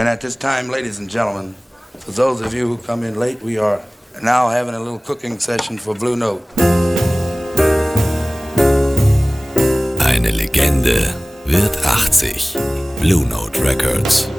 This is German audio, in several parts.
And at this time, ladies and gentlemen, for those of you who come in late, we are now having a little cooking session for Blue Note. Eine Legende wird 80. Blue Note Records.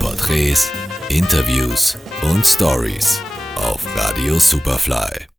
Porträts, Interviews und Stories auf Radio Superfly.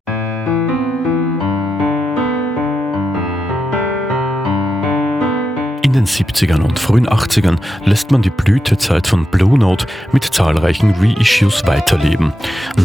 70ern und frühen 80ern lässt man die Blütezeit von Blue Note mit zahlreichen Reissues weiterleben.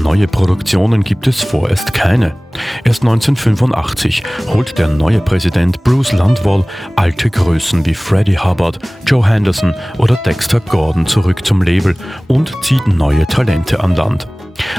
Neue Produktionen gibt es vorerst keine. Erst 1985 holt der neue Präsident Bruce Landwall alte Größen wie Freddie Hubbard, Joe Henderson oder Dexter Gordon zurück zum Label und zieht neue Talente an Land.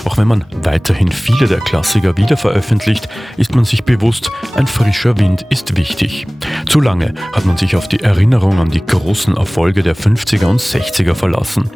Auch wenn man weiterhin viele der Klassiker wiederveröffentlicht, ist man sich bewusst, ein frischer Wind ist wichtig. Zu lange hat man sich auf die Erinnerung an die großen Erfolge der 50er und 60er verlassen.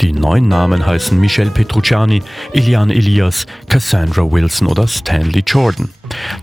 Die neuen Namen heißen Michel Petrucciani, Elian Elias, Cassandra Wilson oder Stanley Jordan.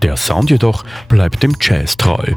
Der Sound jedoch bleibt dem Jazz treu.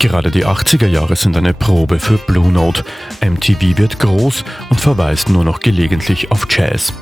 Gerade die 80er Jahre sind eine Probe für Blue Note. MTV wird groß und verweist nur noch gelegentlich auf Jazz.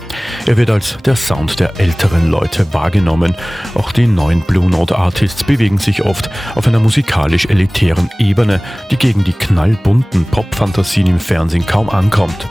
Er wird als der Sound der älteren Leute wahrgenommen. Auch die neuen Blue Note Artists bewegen sich oft auf einer musikalisch elitären Ebene, die gegen die knallbunten Pop-Fantasien im Fernsehen kaum ankommt.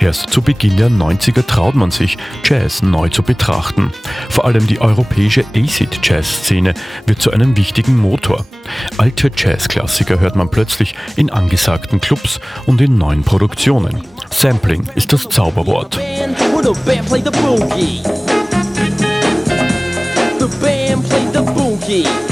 Erst zu Beginn der 90er traut man sich, Jazz neu zu betrachten. Vor allem die europäische Acid-Jazz-Szene wird zu einem wichtigen Motor. Alte Jazzklassiker hört man plötzlich in angesagten Clubs und in neuen Produktionen. Sampling ist das Zauberwort. The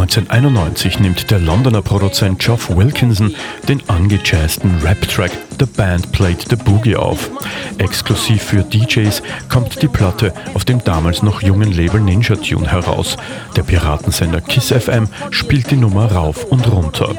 1991 nimmt der Londoner Produzent Geoff Wilkinson den angejazzten Rap-Track The Band Played the Boogie auf. Exklusiv für DJs kommt die Platte auf dem damals noch jungen Label Ninja Tune heraus. Der Piratensender Kiss FM spielt die Nummer rauf und runter.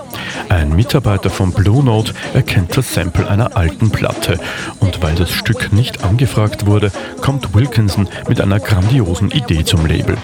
Ein Mitarbeiter von Blue Note erkennt das Sample einer alten Platte und weil das Stück nicht angefragt wurde, kommt Wilkinson mit einer grandiosen Idee zum Label.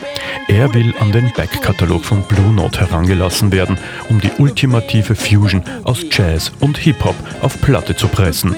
Er will an den Backkatalog von Blue Note herangelassen werden, um die ultimative Fusion aus Jazz und Hip-Hop auf Platte zu pressen.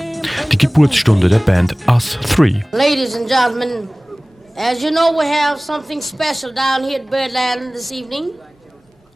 Die Geburtsstunde der Band Us 3. Ladies and gentlemen, as you know we have something special down here at Birdland this evening.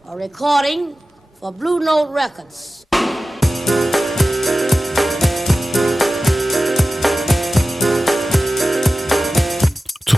A recording for Blue Note Records.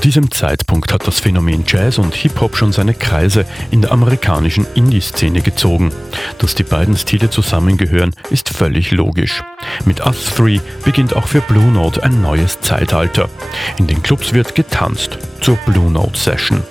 Diesem Zeitpunkt hat das Phänomen Jazz und Hip-Hop schon seine Kreise in der amerikanischen Indie-Szene gezogen. Dass die beiden Stile zusammengehören, ist völlig logisch. Mit Us 3 beginnt auch für Blue Note ein neues Zeitalter. In den Clubs wird getanzt zur Blue Note Session.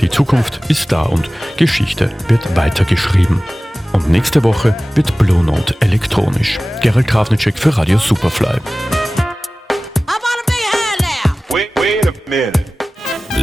Die Zukunft ist da und Geschichte wird weitergeschrieben. Und nächste Woche wird Blue Note elektronisch. Gerald Krafnicek für Radio Superfly. Minute.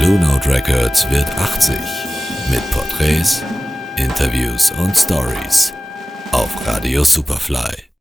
Blue Note Records wird 80 mit Porträts, Interviews und Stories auf Radio Superfly.